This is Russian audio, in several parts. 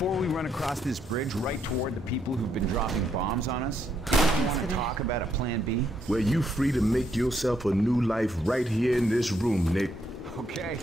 before we run across this bridge right toward the people who've been dropping bombs on us, do you want to talk about a plan B? Well, you free to make yourself a new life right here in this room, Nick. Okay.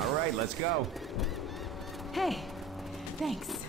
All right, let's go. Hey, thanks.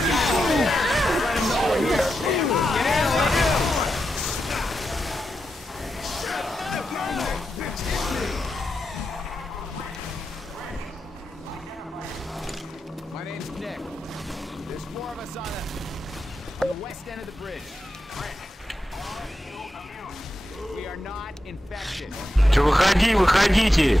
Че, выходи, выходите!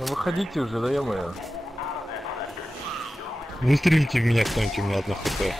Ну выходите уже, да -мо. Выстрелите в меня кто-нибудь, у меня одно хп.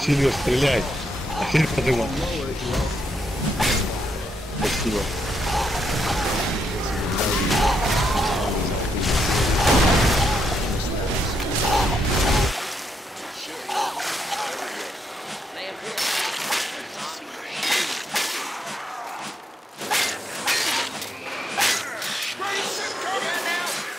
Сильвер, стреляй! А теперь подымай. Спасибо.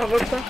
А вот так.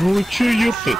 Ну вы чё, ёпты?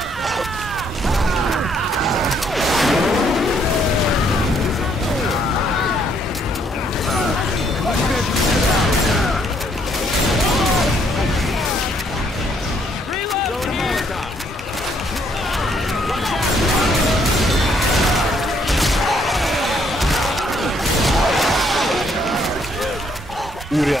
Уря.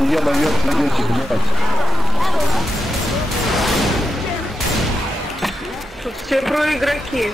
Я наверх идете, блядь. Тут все про игроки.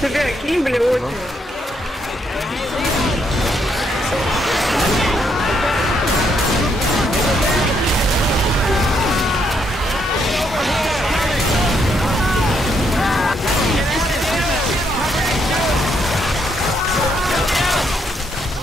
Тебя кинь, блядь.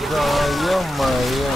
Да, ё-моё.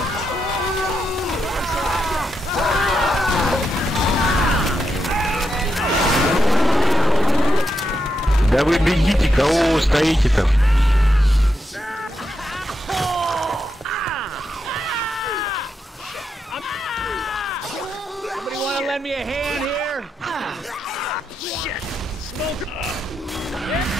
Да вы бегите, кого вы стоите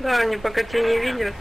Да, они пока тебя не видят.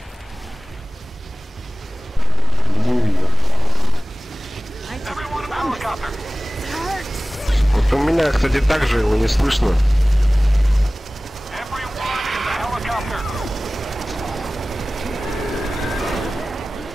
Вот у меня, кстати, так же его не слышно.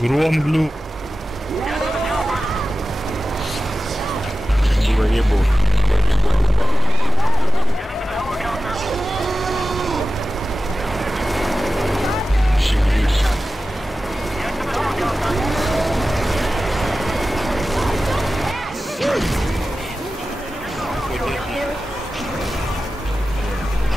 Гром,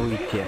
Здравствуйте.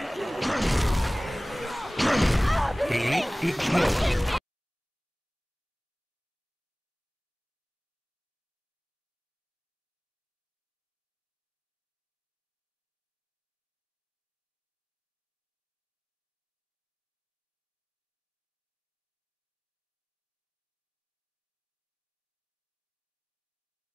Ебался в пустоту,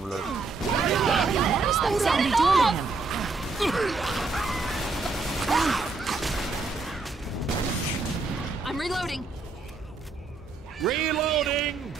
блядь. What's that zombie doing to him? I'm reloading. Reloading.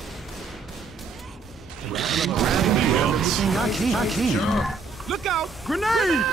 Look out! Grenade!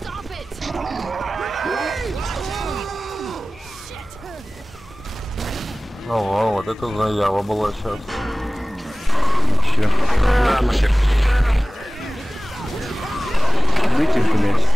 Stop it! Ого, вот это заява была сейчас. Все. На нахер. Выйти, блядь.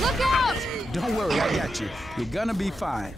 Look out! Don't worry, I got you. You're gonna be fine.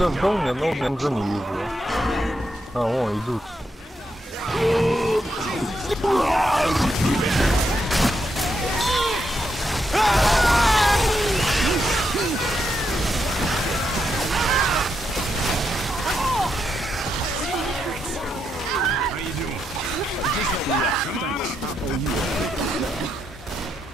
Бомжи? Я за блин дом, но бомжа не вижу. А, о, идут.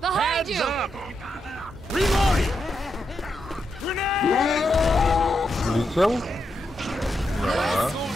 Behind Heads you! up! Reloading! Policial? Ah.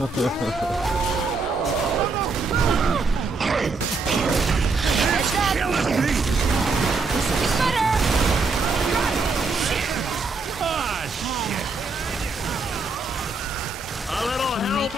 Thanks.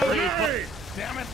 please. Damn it.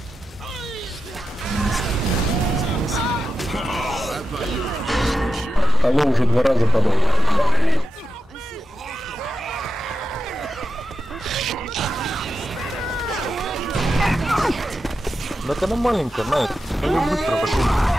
Алло уже два раза подал. Так она маленькая, Найт. Ее быстро man.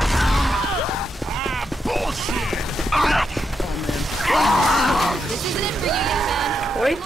Ой,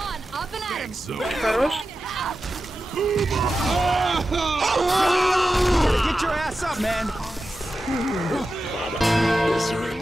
хорош. Get your ass up, man.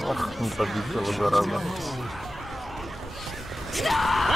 Ах, не победила, зараза. Charger!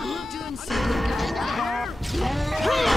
Doing so good,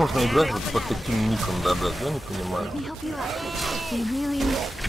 можно играть вот под таким ником, да, блядь? Я не понимаю.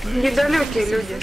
Недалекие люди.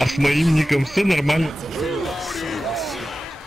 А с моим ником все нормально.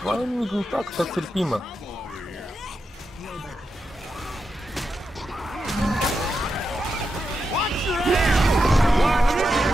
Твоим ником так, так терпимо.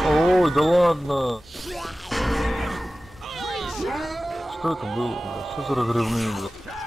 Ой, да ладно. Что это было? Что за разрывные, блядь?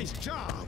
Nice job!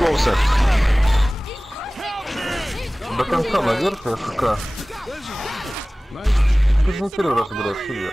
No, До конца наверх и АФК. Ты же не первый раз играешь.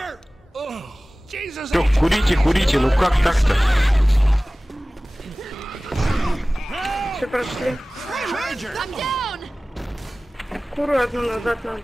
Jesus, Все, курите, курите, ну как так-то? Все прошли. Куру одну назад надо.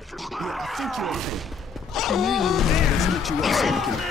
sign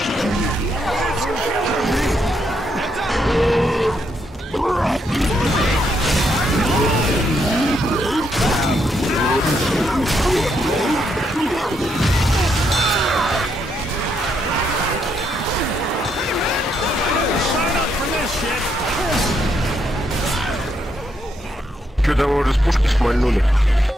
там уже с пушки смольнули?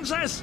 princess!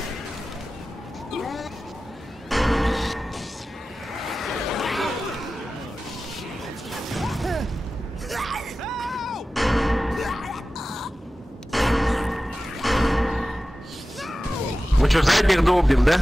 что, задних долбим, да?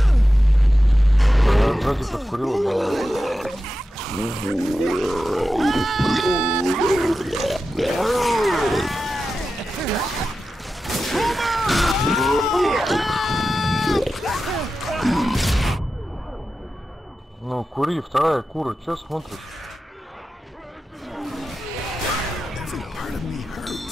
Сзади подкурил, да. Ну, кури, вторая кура, чё смотришь?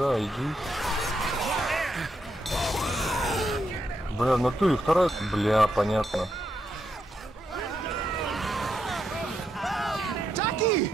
Сюда иди. Бля, в натуре вторая... Бля, понятно. Taki!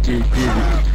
Get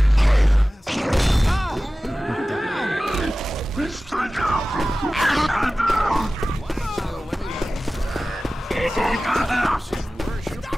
Stop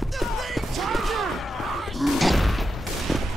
the lead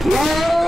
charger!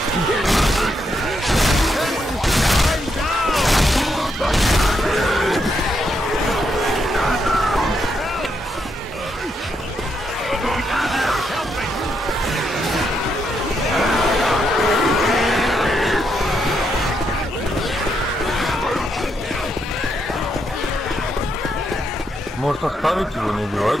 Может оставить его, не убивать?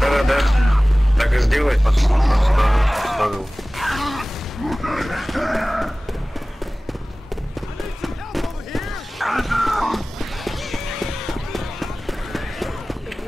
Да-да-да. Так и сделай. Оставил.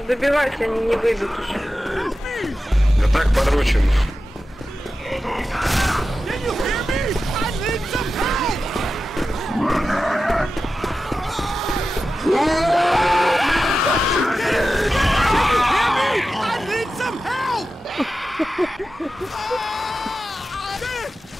Добивайся, они не выйдут уже. Да так подручен.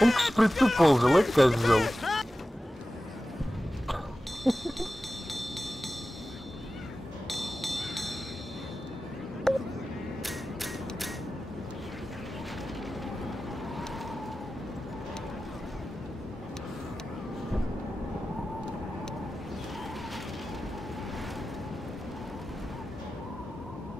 Он к шприцу ползал, и козел.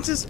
Francis,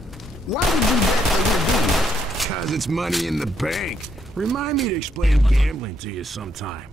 why would you bet that we're doing it? Cause it's money in the bank. Remind me to explain gambling to you sometime.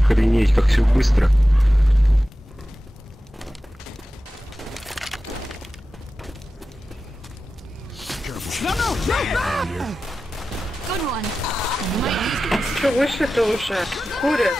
Охренеть, как все быстро. No, no, no! Good one. Might use Что вышли-то уже? Курят.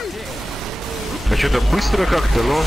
А что-то быстро как-то, но...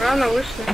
Рано вышли.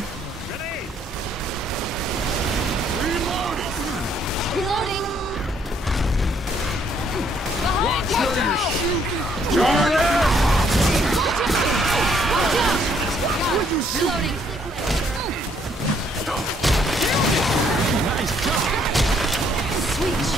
Reloading.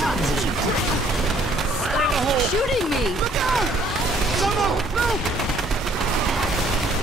Behind you. Reloading. Sweet shot. Shooting me. No, no, no!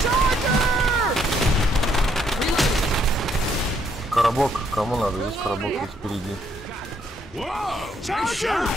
Charger! Коробок, кому надо? Есть коробок, есть впереди. Charger!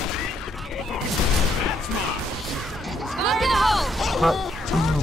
In the hole. А,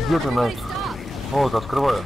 где ты, Найт? Вот, открываю.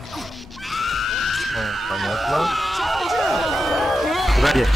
Понятно. Сзади.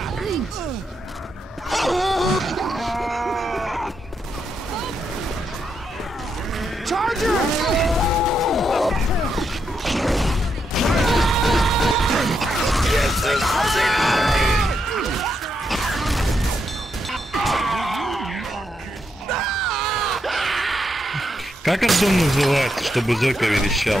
Как Антон называется, чтобы Зойка верещал?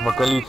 Вокалист.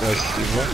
Спасибо.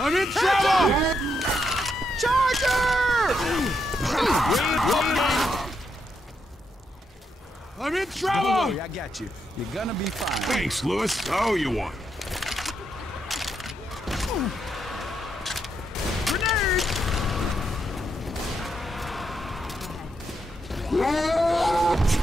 I'm in trouble! Charger! I'm in trouble! I got you. You're gonna be fine. Thanks, Lewis. Oh, you want? Grenade!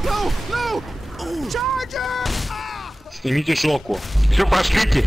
No! No! Charger! Ah! Снимите шоку. Все, пошлите.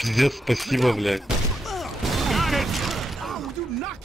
Пиздец, спасибо, блядь. Got it. Oh, would you knock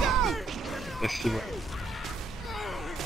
уберешь, Кать? Спасибо.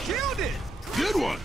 Killed it! Good one.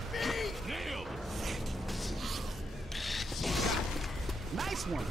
Nice one.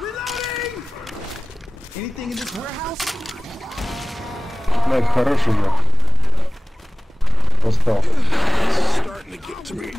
Reloading! Anything in this warehouse? Блядь, хороший я. Устал. Starting to get to me.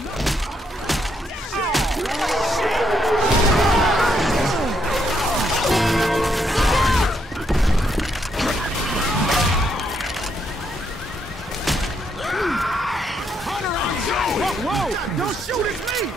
Don't shoot, it's me!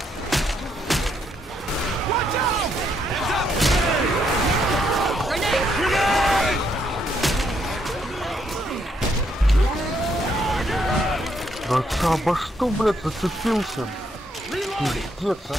Watch out! Heads up! Grenade! Grenade! Да чё, обо что, блядь, зацепился? Пиздец, а.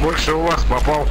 Больше у вас попал.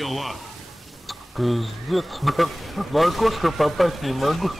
Up. Пиздец. В окошко попасть не могу.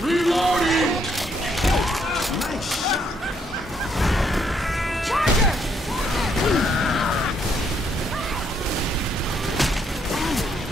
Reloading!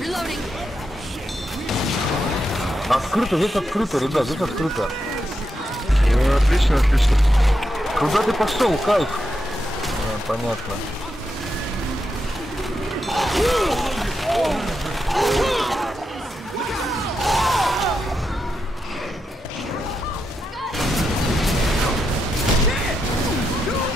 Reloading. Открыто, здесь открыто, ребят, здесь открыто. Ну, отлично, отлично. Куда ты пошел, кайф? А, понятно.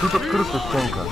Тут открыта стенка.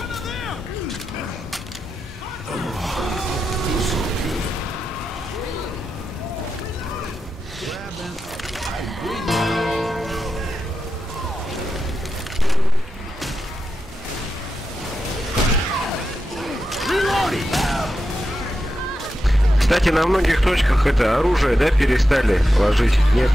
Кстати, на многих точках это оружие, да, перестали ложить. Нету.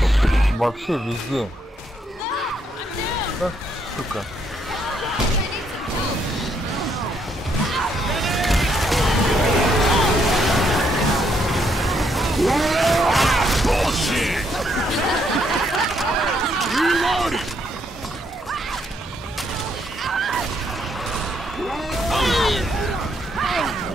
Вообще везде. А, сука.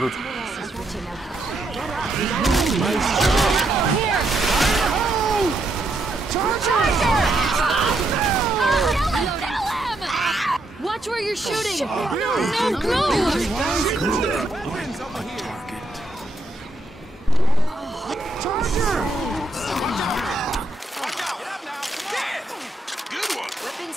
Мост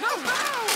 Ho, ho!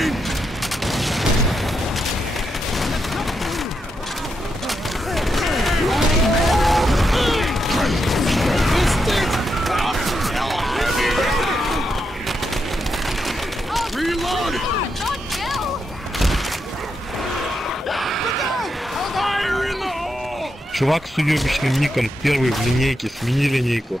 Чувак с уебищным ником первый в линейке, смени линейку.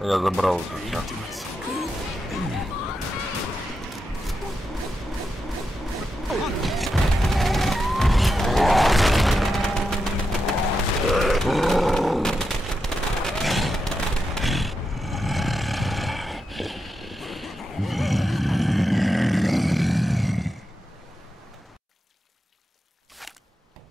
Я забрал уже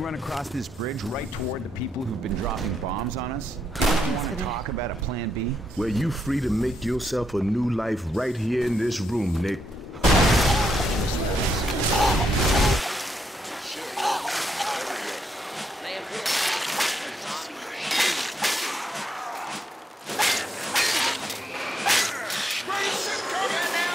run across this bridge right toward the people who've been dropping bombs on us, want to talk about a plan B? Where you free to make yourself a new life right here in this room, Nick.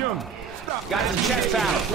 Young, stop. Got some chest out.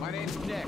My name's Nick.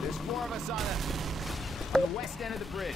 There's four of us on the, on the west end of the bridge.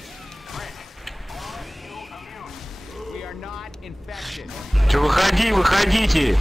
We are not infected. Че, выходи, выходите!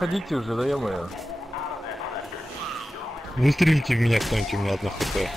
Выходите уже, да -мо. Выстрелите в меня кто-нибудь, у меня одно хп.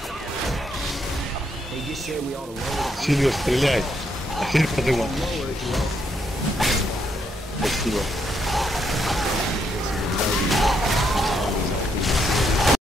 Сильвер, стреляй. А теперь подымай. Спасибо.